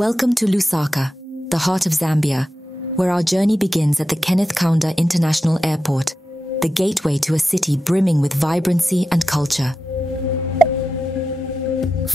Welcome to Lusaka, the heart of Zambia, where our journey begins at the Kenneth Kaunda International Airport, the gateway to a city brimming with vibrancy and culture.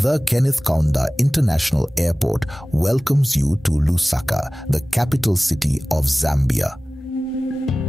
The Kenneth Kaunda International Airport welcomes you to Lusaka, the capital city of Zambia.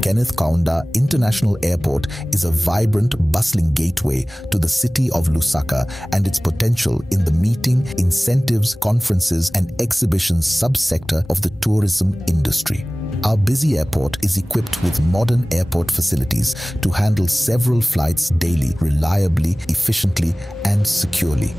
Kenneth Kaunda International Airport is a vibrant, bustling gateway to the city of Lusaka and its potential in the meeting, incentives, conferences, and exhibitions subsector of the tourism industry. Our busy airport is equipped with modern airport facilities to handle several flights daily, reliably, efficiently, and securely.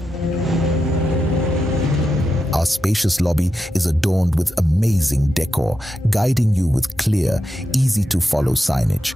Our spacious lobby is adorned with amazing decor, guiding you with clear, easy to follow signage.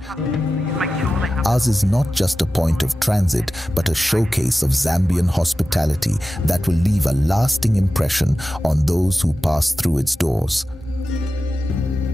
Ours is not just a point of transit, but a showcase of Zambian hospitality that will leave a lasting impression on those who pass through its doors.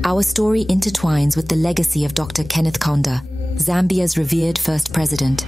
Our story intertwines with the legacy of Dr. Kenneth Kaunda, Zambia's revered first president,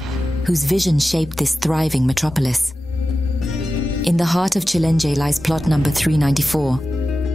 whose vision shaped this thriving metropolis. In the heart of Chilenje lies plot number 394,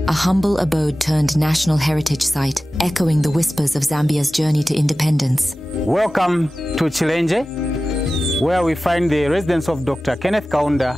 a humble abode turned national heritage site, echoing the whispers of Zambia's journey to independence. Welcome to Chilenje, where we find the residence of Dr. Kenneth Kaunda,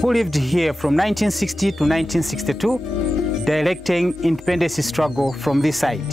who lived here from 1960 to 1962, directing independence struggle from this site.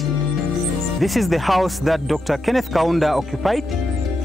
This is the house that Dr. Kenneth Kaunda occupied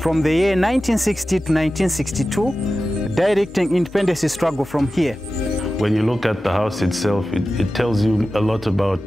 from the year 1960 to 1962, directing independence struggle from here. When you look at the house itself, it, it tells you a lot about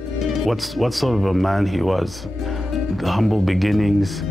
what's, what sort of a man he was, the humble beginnings,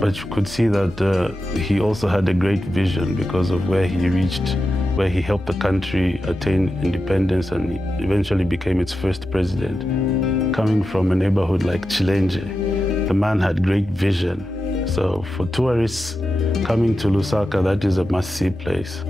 but you could see that uh, he also had a great vision because of where he reached, where he helped the country attain independence and eventually became its first president. Coming from a neighborhood like Chilenje, the man had great vision. So for tourists coming to Lusaka, that is a must-see place.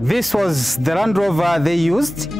This was the Land Rover they used.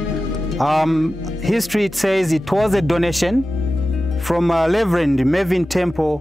Um, history it says it was a donation from uh, Reverend Mervyn Temple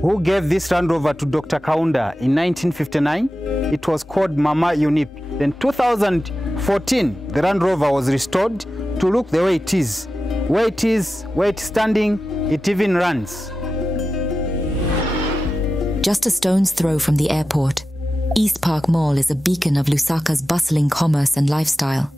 who gave this Land Rover to Dr. Kaunda in 1959. It was called Mama Unip. Then 2014, the Land Rover was restored to look the way it is. Where it is, where it's standing, it even runs. Just a stone's throw from the airport, East Park Mall is a beacon of Lusaka's bustling commerce and lifestyle.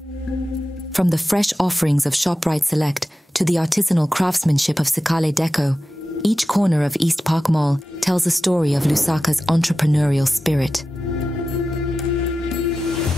From the fresh offerings of ShopRite Select to the artisanal craftsmanship of Sikale Deco, each corner of East Park Mall tells a story of Lusaka's entrepreneurial spirit.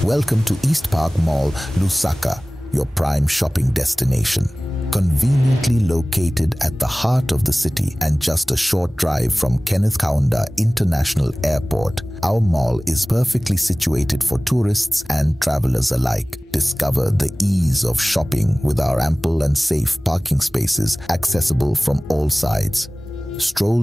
Welcome to East Park Mall, Lusaka, your prime shopping destination conveniently located at the heart of the city and just a short drive from Kenneth Kaunda International Airport, our mall is perfectly situated for tourists and travelers alike. Discover the ease of shopping with our ample and safe parking spaces accessible from all sides. Stroll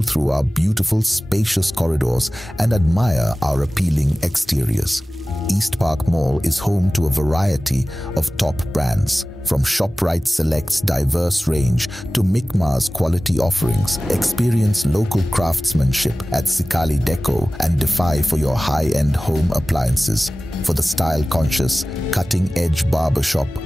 through our beautiful, spacious corridors and admire our appealing exteriors. East Park Mall is home to a variety of top brands from ShopRite Select's diverse range to Micmar's quality offerings, experience local craftsmanship at Sikali Deco and defy for your high-end home appliances. For the style-conscious, cutting-edge barbershop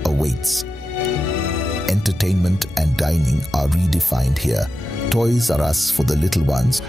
awaits. Entertainment and dining are redefined here. Toys R Us for the little ones,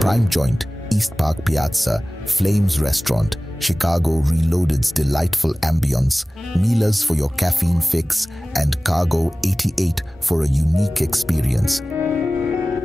Prime Joint, East Park Piazza, Flames Restaurant, Chicago Reloaded's delightful ambience, Milla's for your caffeine fix, and Cargo 88 for a unique experience.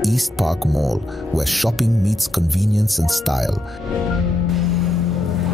East Park Mall, where shopping meets convenience and style.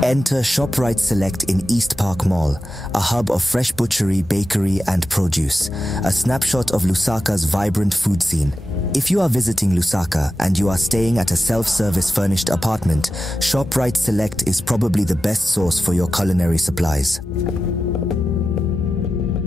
Enter ShopRite Select in East Park Mall, a hub of fresh butchery, bakery, and produce, a snapshot of Lusaka's vibrant food scene. If you are visiting Lusaka and you are staying at a self-service furnished apartment, ShopRite Select is probably the best source for your culinary supplies.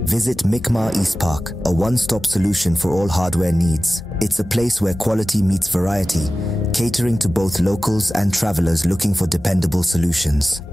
Visit Micmar East Park, a one-stop solution for all hardware needs. It's a place where quality meets variety, catering to both locals and travelers looking for dependable solutions.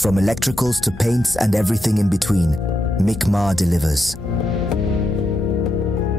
From electricals to paints and everything in between, Micmar delivers.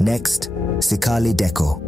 Next, Sikali Deco.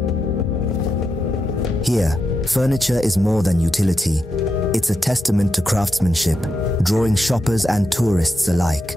Here, furniture is more than utility. It's a testament to craftsmanship, drawing shoppers and tourists alike.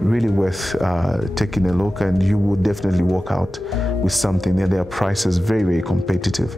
really worth uh, taking a look, and you will definitely walk out with something. There, their prices very, very competitive.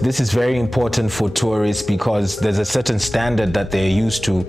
This is very important for tourists because there's a certain standard that they're used to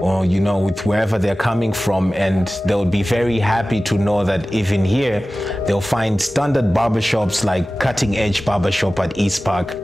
or you know with wherever they're coming from and they'll be very happy to know that even here they'll find standard barbershops like cutting edge barbershop at east park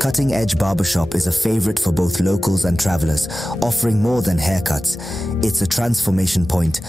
Cutting Edge Barbershop is a favorite for both locals and travelers, offering more than haircuts. It's a transformation point.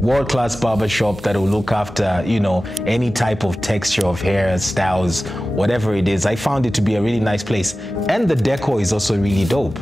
World-class barbershop that will look after, you know, any type of texture of hair, styles, whatever it is. I found it to be a really nice place. And the decor is also really dope.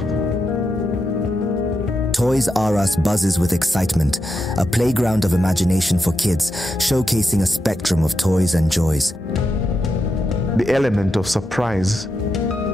Toys R Us buzzes with excitement, a playground of imagination for kids, showcasing a spectrum of toys and joys. The element of surprise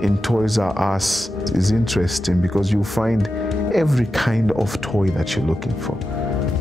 in Toys R Us is interesting because you find every kind of toy that you're looking for.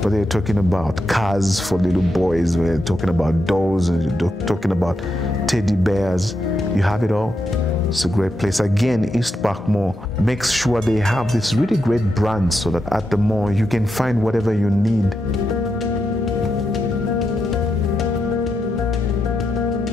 But they're talking about cars for little boys, you're talking about dolls, and talking about teddy bears, you have it all. It's a great place. Again, East Park Mall makes sure they have this really great brand so that at the mall you can find whatever you need.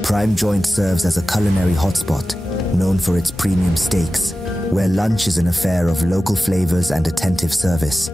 Prime Joint serves as a culinary hotspot, known for its premium steaks, where lunch is an affair of local flavors and attentive service.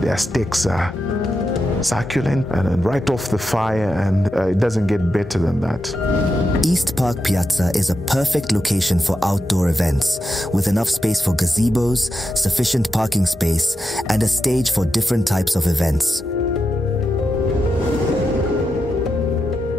Their steaks are succulent and right off the fire, and uh, it doesn't get better than that. East Park Piazza is a perfect location for outdoor events, with enough space for gazebos, sufficient parking space, and a stage for different types of events.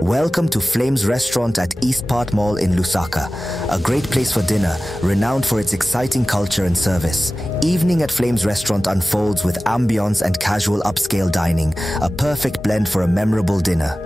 Welcome to Flames Restaurant at East Park Mall in Lusaka, a great place for dinner, renowned for its exciting culture and service. Evening at Flames Restaurant unfolds with ambience and casual upscale dining, a perfect blend for a memorable dinner.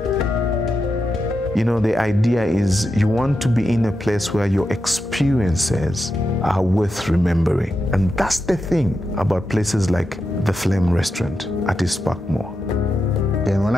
You know, the idea is you want to be in a place where your experiences are worth remembering. And that's the thing about places like the Flame Restaurant at East Park Mall.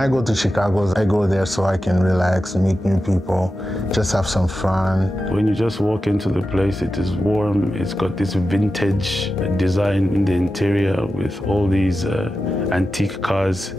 And when I go to Chicago, I go there so I can relax, meet new people, just have some fun. When you just walk into the place, it is warm. It's got this vintage design in the interior with all these uh, antique cars.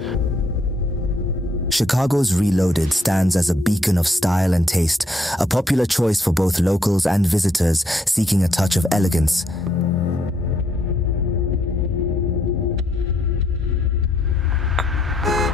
Chicago's Reloaded stands as a beacon of style and taste, a popular choice for both locals and visitors seeking a touch of elegance.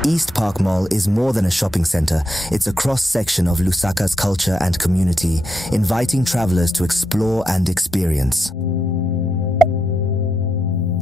East Park Mall is more than a shopping center. It's a cross-section of Lusaka's culture and community, inviting travelers to explore and experience.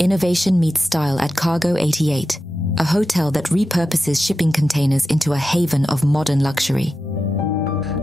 Innovation meets style at Cargo 88, a hotel that repurposes shipping containers into a haven of modern luxury.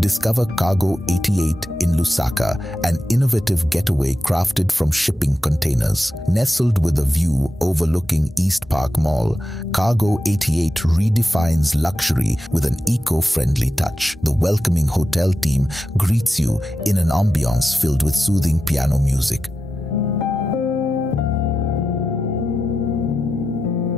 Discover Cargo 88 in Lusaka, an innovative getaway crafted from shipping containers. Nestled with a view overlooking East Park Mall, Cargo 88 redefines luxury with an eco-friendly touch. The welcoming hotel team greets you in an ambiance filled with soothing piano music.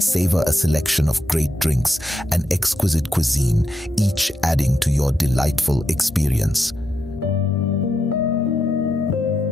Savor a selection of great drinks and exquisite cuisine, each adding to your delightful experience.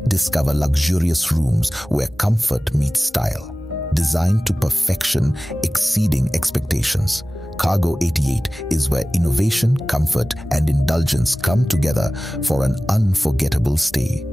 Discover luxurious rooms where comfort meets style, designed to perfection, exceeding expectations. Cargo 88 is where innovation, comfort, and indulgence come together for an unforgettable stay.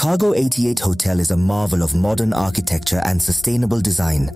Cargo 88 Hotel is a marvel of modern architecture and sustainable design.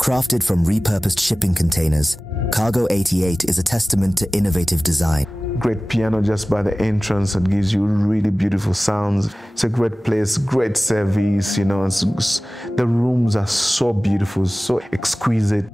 Crafted from repurposed shipping containers, Cargo 88 is a testament to innovative design. Great piano just by the entrance that gives you really beautiful sounds. It's a great place, great service, you know. It's, the rooms are so beautiful, so exquisite.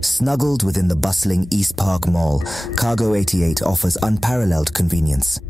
Snuggled within the bustling East Park Mall, Cargo 88 offers unparalleled convenience.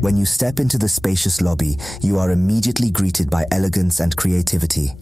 When you step into the spacious lobby, you are immediately greeted by elegance and creativity.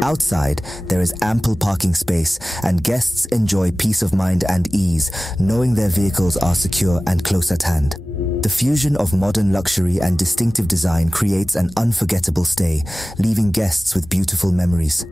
Outside, there is ample parking space, and guests enjoy peace of mind and ease, knowing their vehicles are secure and close at hand. The fusion of modern luxury and distinctive design creates an unforgettable stay, leaving guests with beautiful memories.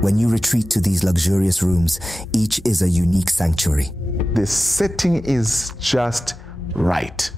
When you retreat to these luxurious rooms, each is a unique sanctuary. The setting is just right.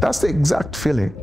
That's the exact feeling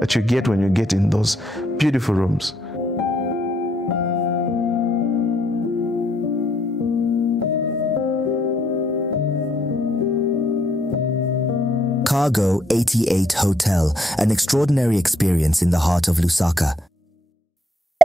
that you get when you get in those beautiful rooms. Cargo 88 Hotel, an extraordinary experience in the heart of Lusaka.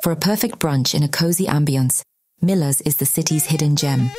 For a perfect brunch in a cozy ambience, Milla's is the city's hidden gem.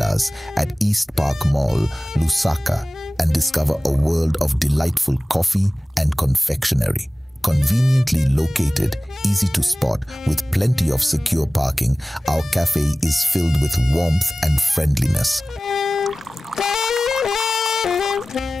At East Park Mall, Lusaka, and discover a world of delightful coffee and confectionery. Conveniently located, easy to spot, with plenty of secure parking, our cafe is filled with warmth and friendliness.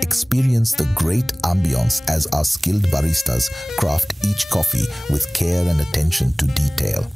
Experience the great ambience as our skilled baristas craft each coffee with care and attention to detail.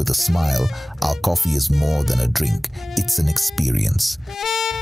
With a smile, our coffee is more than a drink, it's an experience.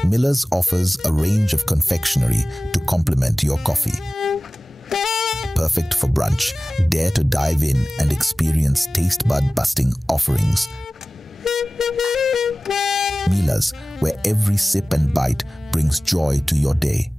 Milla's offers a range of confectionery to complement your coffee. Perfect for brunch, dare to dive in and experience taste bud busting offerings. Milla's, where every sip and bite brings joy to your day.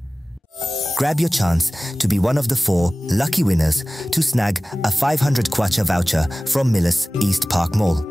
Grab your chance to be one of the four lucky winners to snag a 500 kwacha voucher from Milla's East Park Mall.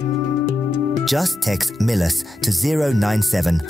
Just text Milla's to 097 on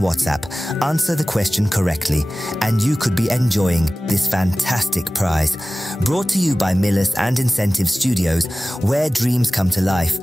WhatsApp, answer the question correctly, and you could be enjoying this fantastic prize. Brought to you by Milla's and Incentive Studios, where dreams come to life.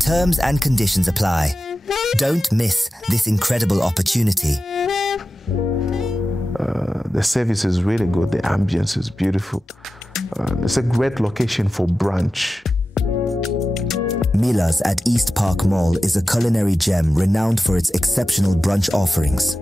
Terms and conditions apply. Don't miss this incredible opportunity. Uh, the service is really good. The ambience is beautiful. Uh, it's a great location for brunch. Milla's at East Park Mall is a culinary gem renowned for its exceptional brunch offerings.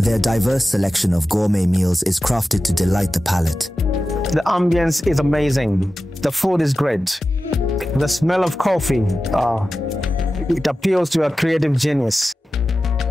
Their diverse selection of gourmet meals is crafted to delight the palate. The ambience is amazing. The food is great. The smell of coffee, uh, it appeals to a creative genius.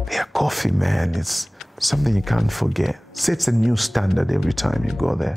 Their coffee, man, it's something you can't forget. Sets a new standard every time you go there.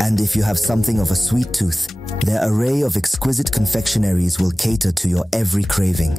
And if you have something of a sweet tooth, their array of exquisite confectionaries will cater to your every craving.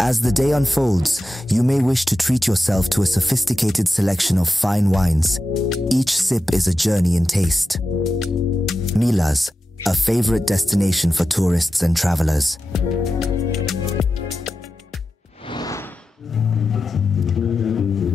As the day unfolds, you may wish to treat yourself to a sophisticated selection of fine wines. Each sip is a journey in taste. Milla's, a favorite destination for tourists and travelers.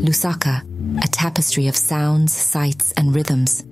Lusaka, a tapestry of sounds, sights, and rhythms.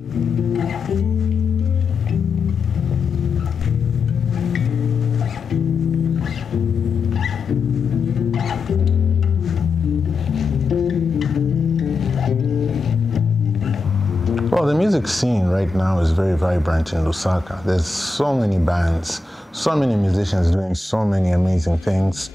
Well, the music scene right now is very vibrant in Lusaka. There's so many bands, so many musicians doing so many amazing things.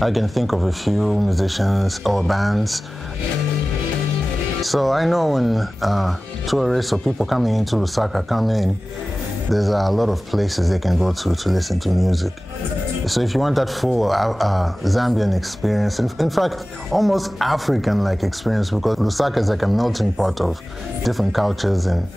I can think of a few musicians or bands. So I know when uh, tourists or people coming into Lusaka come in, there's a lot of places they can go to to listen to music. So if you want that full uh, uh, Zambian experience, in, fact, almost African-like experience, because Lusaka is like a melting pot of different cultures and,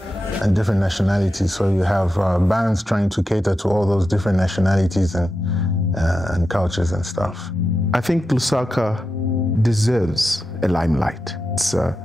and different nationalities. So you have uh, bands trying to cater to all those different nationalities and, uh, and cultures and stuff. I think Lusaka deserves a limelight. It's a,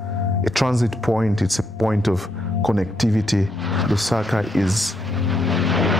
a transit point, it's a point of connectivity. Lusaka is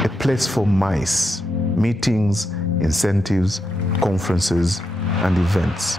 a place for MICE, meetings, incentives, conferences, and events.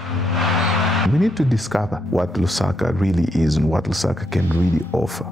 We need to discover what Lusaka really is and what Lusaka can really offer.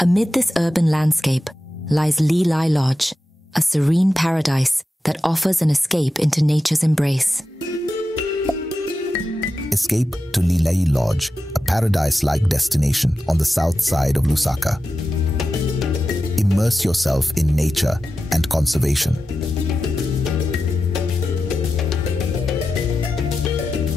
Amid this urban landscape lies Lilayi Lodge, a serene paradise that offers an escape into nature's embrace. Escape to Lilayi Lodge, a paradise-like destination on the south side of Lusaka. Immerse yourself in nature and conservation.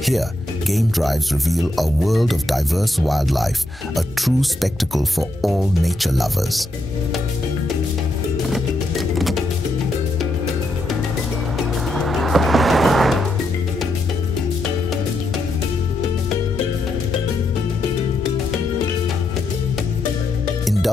Here, game drives reveal a world of diverse wildlife, a true spectacle for all nature lovers.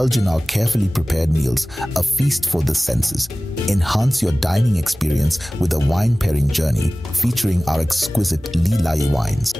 Indulge in our carefully prepared meals, a feast for the senses. Enhance your dining experience with a wine pairing journey featuring our exquisite Lilayi wines.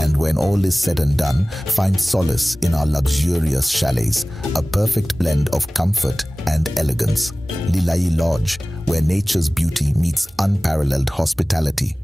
And when all is said and done, find solace in our luxurious chalets, a perfect blend of comfort and elegance. Lilayi Lodge, where nature's beauty meets unparalleled hospitality.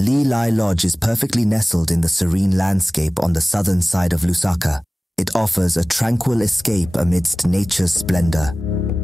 Lilayi Lodge is perfectly nestled in the serene landscape on the southern side of Lusaka. It offers a tranquil escape amidst nature's splendor.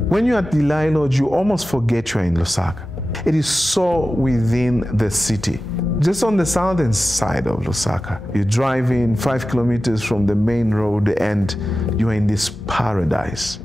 When you're at the Lion Lodge, you almost forget you're in Lusaka. It is so within the city. Just on the southern side of Lusaka, you drive in five kilometers from the main road and you're in this paradise.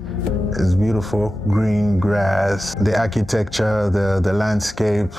It's beautiful, green grass, the architecture, the, the landscape.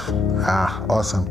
Ah, awesome.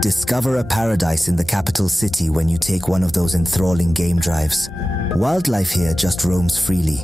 Discover a paradise in the capital city when you take one of those enthralling game drives. Wildlife here just roams freely.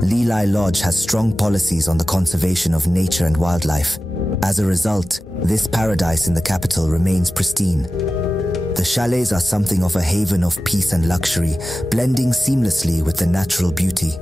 Lilayi Lodge has strong policies on the conservation of nature and wildlife. As a result, this paradise in the capital remains pristine. The chalets are something of a haven of peace and luxury, blending seamlessly with the natural beauty.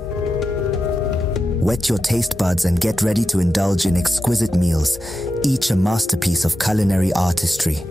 Wet your taste buds and get ready to indulge in exquisite meals, each a masterpiece of culinary artistry.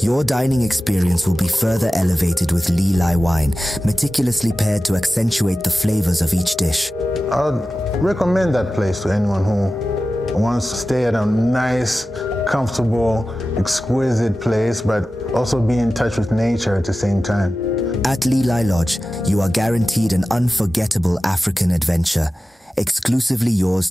Your dining experience will be further elevated with Lilayi wine, meticulously paired to accentuate the flavors of each dish. I'd recommend that place to anyone who wants to stay at a nice, comfortable, exquisite place, but also be in touch with nature at the same time. At Lilayi Lodge, you are guaranteed an unforgettable African adventure, exclusively yours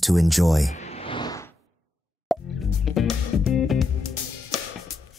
to enjoy.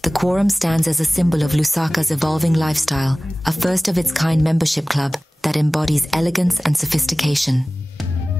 The Quorum stands as a symbol of Lusaka's evolving lifestyle, a first of its kind membership club that embodies elegance and sophistication.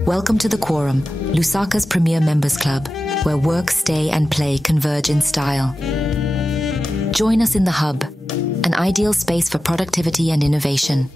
Welcome to the Quorum, Lusaka's premier members club, where work, stay, and play converge in style. Join us in the Hub, an ideal space for productivity and innovation.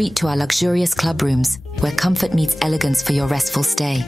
Retreat to our luxurious club rooms, where comfort meets elegance for your restful stay.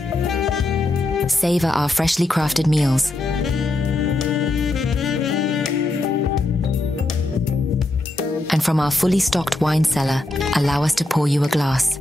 Savor our freshly crafted meals. And from our fully stocked wine cellar, allow us to pour you a glass.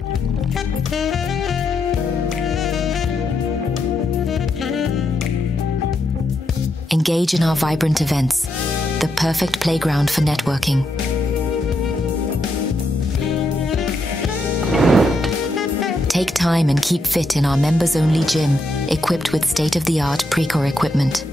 Engage in our vibrant events, the perfect playground for networking. Take time and keep fit in our members only gym, equipped with state of the art Precor equipment.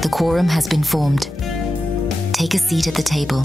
The quorum has been formed. Take a seat at the table.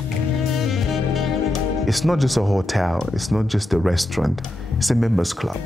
It's not just a hotel, it's not just a restaurant, it's a members club.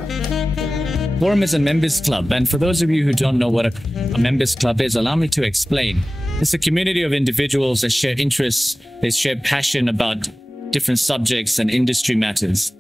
Quorum is a members club, and for those of you who don't know what a, a members club is, allow me to explain. It's a community of individuals that share interests, they share passion about different subjects and industry matters.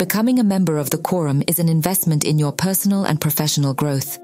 Becoming a member of the Quorum is an investment in your personal and professional growth.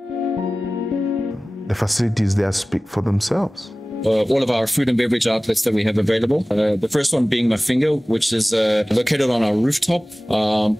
The facilities there speak for themselves. Uh, all of our food and beverage outlets that we have available. Uh, the first one being Mafinga, which is uh, located on our rooftop. Um,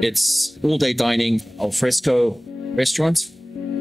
it's all-day dining, al fresco restaurant.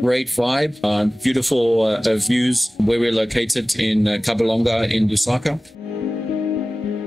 Great vibe, uh, beautiful uh, views where we're located in uh, Kabulonga in Lusaka.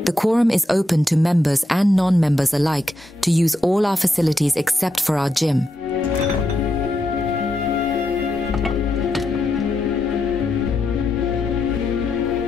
The Quorum is open to members and non-members alike to use all our facilities except for our gym.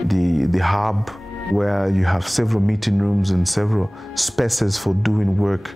The, the hub where you have several meeting rooms and several spaces for doing work.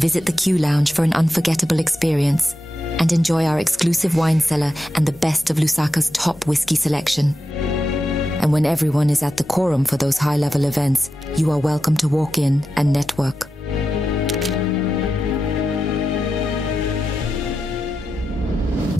Visit the Q Lounge for an unforgettable experience and enjoy our exclusive wine cellar and the best of Lusaka's top whiskey selection. And when everyone is at the quorum for those high level events, you are welcome to walk in and network.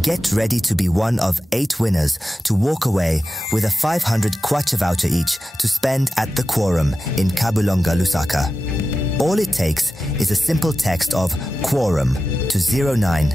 Get ready to be one of eight winners to walk away with a 500 kwacha voucher each to spend at the quorum in Kabulonga, Lusaka. All it takes is a simple text of quorum to 09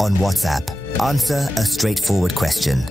on WhatsApp Answer a straightforward question.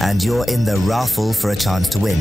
And you're in the raffle for a chance to win.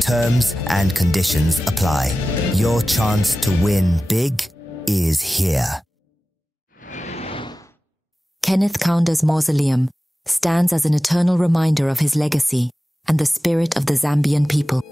Terms and conditions apply. Your chance to win big is here. Kenneth Kaunda's mausoleum stands as an eternal reminder of his legacy and the spirit of the Zambian people.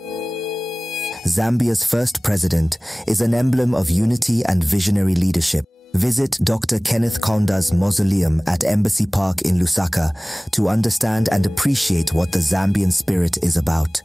Zambia's first president is an emblem of unity and visionary leadership. Visit Dr. Kenneth Kaunda's mausoleum at Embassy Park in Lusaka to understand and appreciate what the Zambian spirit is about.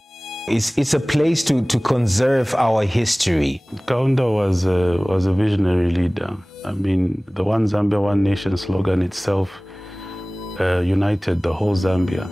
It's, it's a place to, to conserve our history. Kaunda was a, was a visionary leader. I mean, the One Zambia, One Nation slogan itself uh, united the whole Zambia.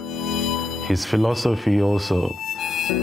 His philosophy also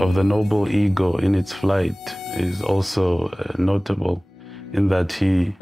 of the noble ego in its flight is also uh, notable in that he,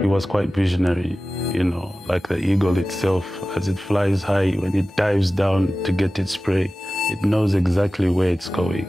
he was quite visionary, you know, like the eagle itself, as it flies high, when it dives down to get its prey, it knows exactly where it's going.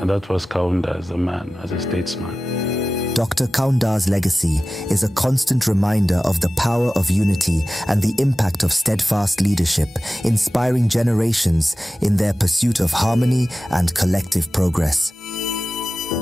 And that was Kaunda as a man, as a statesman. Dr. Kaunda's legacy is a constant reminder of the power of unity and the impact of steadfast leadership, inspiring generations in their pursuit of harmony and collective progress.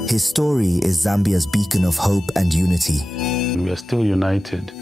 His story is Zambia's beacon of hope and unity. We are still united,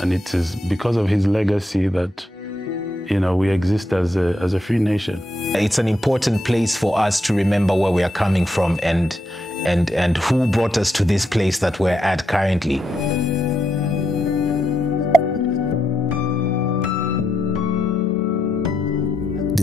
and it is because of his legacy that you know, we exist as a, as a free nation. It's an important place for us to remember where we are coming from and, and, and who brought us to this place that we're at currently.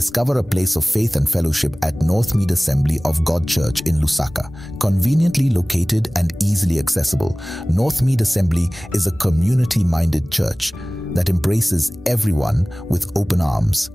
Discover a place of faith and fellowship at Northmead Assembly of God Church in Lusaka. Conveniently located and easily accessible, Northmead Assembly is a community minded church that embraces everyone with open arms.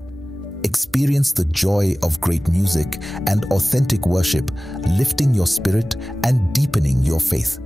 Experience the joy of great music and authentic worship, lifting your spirit and deepening your faith.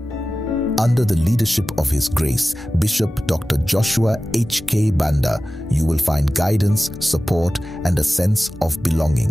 Under the leadership of His Grace, Bishop Dr. Joshua H.K. Banda, you will find guidance, support, and a sense of belonging.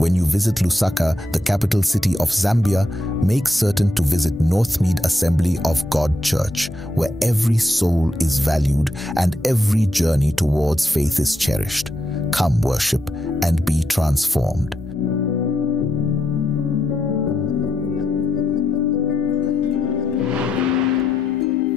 When you visit Lusaka, the capital city of Zambia, make certain to visit Northmead Assembly of God Church, where every soul is valued and every journey towards faith is cherished. Come worship and be transformed.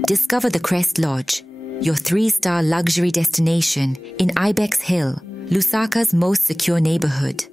Discover the Crest Lodge, your three star luxury destination in Ibex Hill, Lusaka's most secure neighborhood.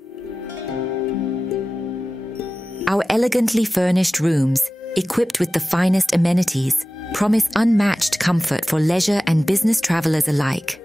Our elegantly furnished rooms, equipped with the finest amenities, promise unmatched comfort for leisure and business travelers alike.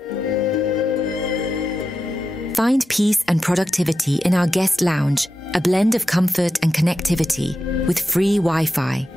Find peace and productivity in our guest lounge, a blend of comfort and connectivity with free Wi Fi.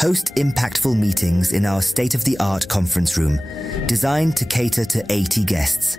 Host impactful meetings in our state of the art conference room, designed to cater to 80 guests.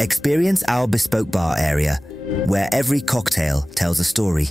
Experience our bespoke bar area, where every cocktail tells a story.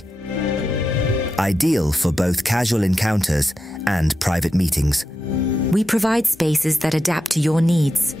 Ideal for both casual encounters and private meetings. We provide spaces that adapt to your needs.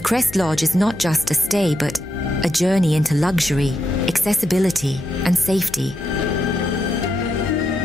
The Crest Lodge is not just a stay, but a journey into luxury, accessibility, and safety.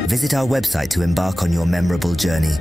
Visit our website to embark on your memorable journey.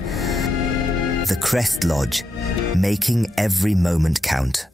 The Crest Lodge, making every moment count.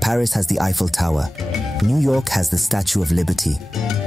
Paris has the Eiffel Tower. New York has the Statue of Liberty.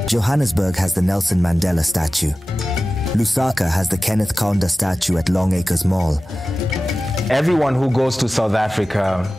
Johannesburg has the Nelson Mandela statue. Lusaka has the Kenneth Kaunda statue at Longacres Mall. Everyone who goes to South Africa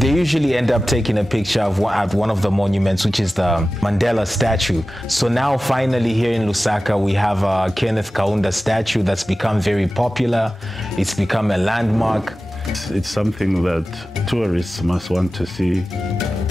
they usually end up taking a picture of at one of the monuments, which is the Mandela statue. So now, finally, here in Lusaka, we have a Kenneth Kaunda statue that's become very popular. It's become a landmark. It's something that tourists must want to see.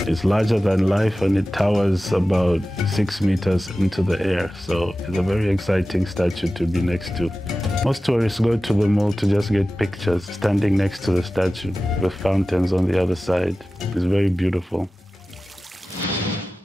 It's larger than life and it towers about six meters into the air. So it's a very exciting statue to be next to. Most tourists go to the mall to just get pictures standing next to the statue with fountains on the other side. It's very beautiful.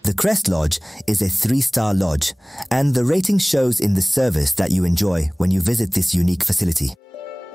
The Crest Lodge is a three-star lodge, and the rating shows in the service that you enjoy when you visit this unique facility.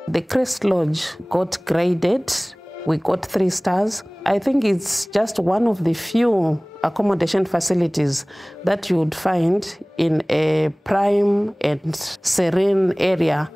The Crest Lodge got graded. We got three stars. I think it's just one of the few accommodation facilities that you would find in a prime and serene area.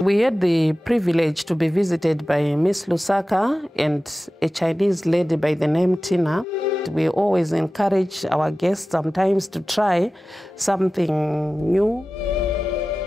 We had the privilege to be visited by Miss Lusaka and a Chinese lady by the name Tina. We always encourage our guests sometimes to try something new.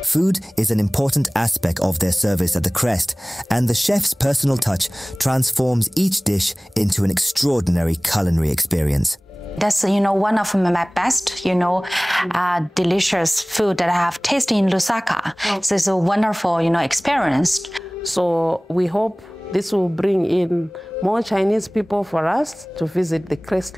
Food is an important aspect of their service at the Crest, and the chef's personal touch transforms each dish into an extraordinary culinary experience. That's you know one of my best you know uh, delicious food that I have tasted in Lusaka. So it's a wonderful you know experience. So we hope this will bring in more Chinese people for us to visit the Crest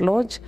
Lodge.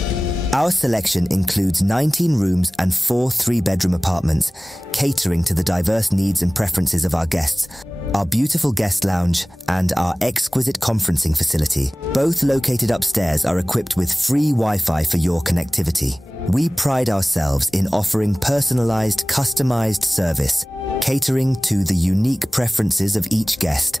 Our selection includes 19 rooms and four three bedroom apartments, catering to the diverse needs and preferences of our guests. Our beautiful guest lounge and our exquisite conferencing facility, both located upstairs, are equipped with free Wi Fi for your connectivity. We pride ourselves in offering personalized, customized service, catering to the unique preferences of each guest.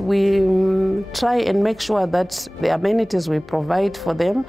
We um, try and make sure that the amenities we provide for them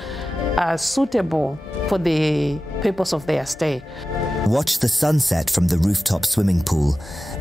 are suitable for the purpose of their stay. Watch the sunset from the rooftop swimming pool,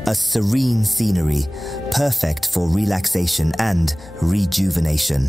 a serene scenery, perfect for relaxation and rejuvenation.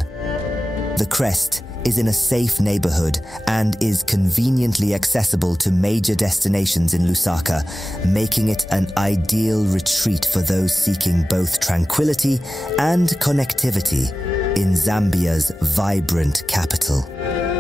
The Crest is in a safe neighborhood and is conveniently accessible to major destinations in Lusaka, making it an ideal retreat for those seeking both tranquility and connectivity in Zambia's vibrant capital.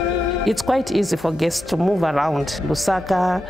It's quite easy for guests to move around Lusaka,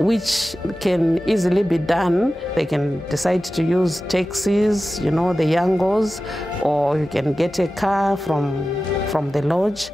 which can easily be done. They can decide to use taxis, you know, the Yangos, or you can get a car from, from the lodge.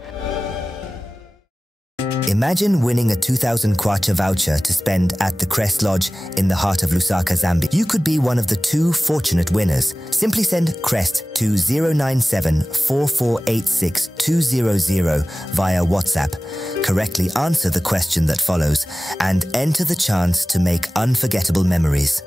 Imagine winning a 2000 kwacha voucher to spend at the Crest Lodge in the heart of Lusaka, Zambia. You could be one of the two fortunate winners. Simply send Crest to 097 4486 200 via WhatsApp. Correctly answer the question that follows and enter the chance to make unforgettable memories.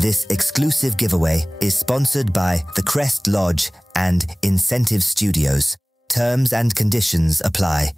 This exclusive giveaway is sponsored by the Crest Lodge and Incentive Studios. Terms and conditions apply.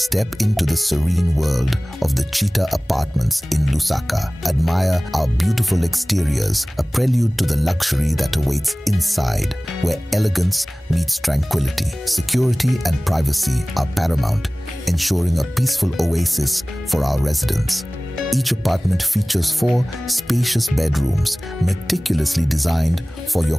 Step into the serene world of the Cheetah Apartments in Lusaka. Admire our beautiful exteriors, a prelude to the luxury that awaits inside, where elegance meets tranquility. Security and privacy are paramount, ensuring a peaceful oasis for our residents. Each apartment features four spacious bedrooms, meticulously designed for your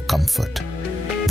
comfort.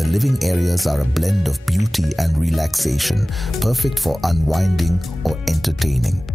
The living areas are a blend of beauty and relaxation, perfect for unwinding or entertaining.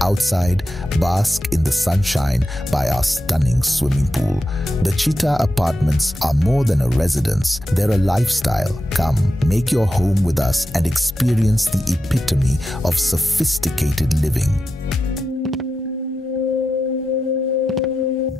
Outside, bask in the sunshine by our stunning swimming pool. The Cheetah Apartments are more than a residence, they're a lifestyle. Come, make your home with us and experience the epitome of sophisticated living.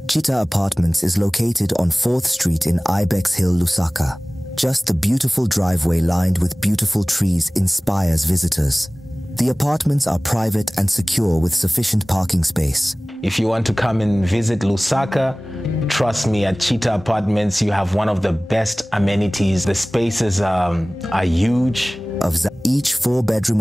Cheetah Apartments is located on 4th Street in Ibex Hill, Lusaka. Just the beautiful driveway lined with beautiful trees inspires visitors. The apartments are private and secure with sufficient parking space. If you want to come and visit Lusaka, trust me, at Cheetah Apartments, you have one of the best amenities. The spaces um, are huge. Of each four bedroom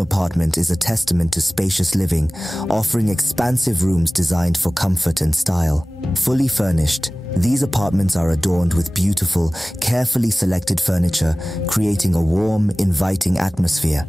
apartment is a testament to spacious living, offering expansive rooms designed for comfort and style. Fully furnished, these apartments are adorned with beautiful, carefully selected furniture, creating a warm, inviting atmosphere.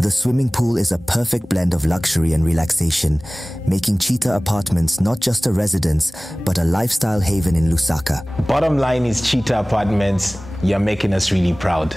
The swimming pool is a perfect blend of luxury and relaxation, making Cheetah Apartments not just a residence, but a lifestyle haven in Lusaka. Bottom line is Cheetah Apartments, you're making us really proud.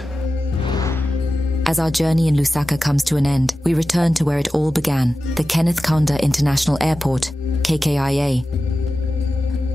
As our journey in Lusaka comes to an end, we return to where it all began the Kenneth Kaunda International Airport, KKIA.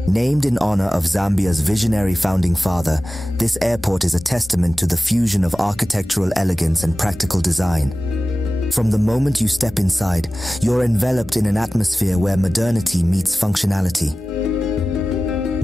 Named in honor of Zambia's visionary founding father, this airport is a testament to the fusion of architectural elegance and practical design. From the moment you step inside, you're enveloped in an atmosphere where modernity meets functionality.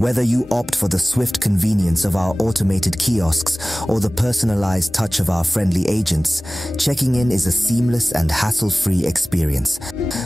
Whether you opt for the swift convenience of our automated kiosks or the personalized touch of our friendly agents, checking in is a seamless and hassle-free experience.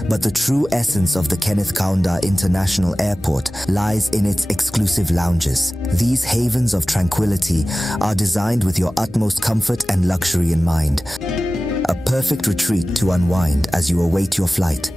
But the true essence of the Kenneth Kaunda International Airport lies in its exclusive lounges. These havens of tranquility are designed with your utmost comfort and luxury in mind. A perfect retreat to unwind as you await your flight.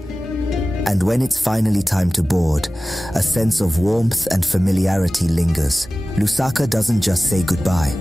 And when it's finally time to board, a sense of warmth and familiarity lingers. Lusaka doesn't just say goodbye.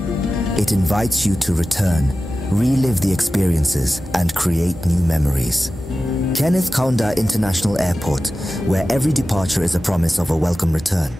It invites you to return, relive the experiences, and create new memories. Kenneth Kaunda International Airport, where every departure is a promise of a welcome return.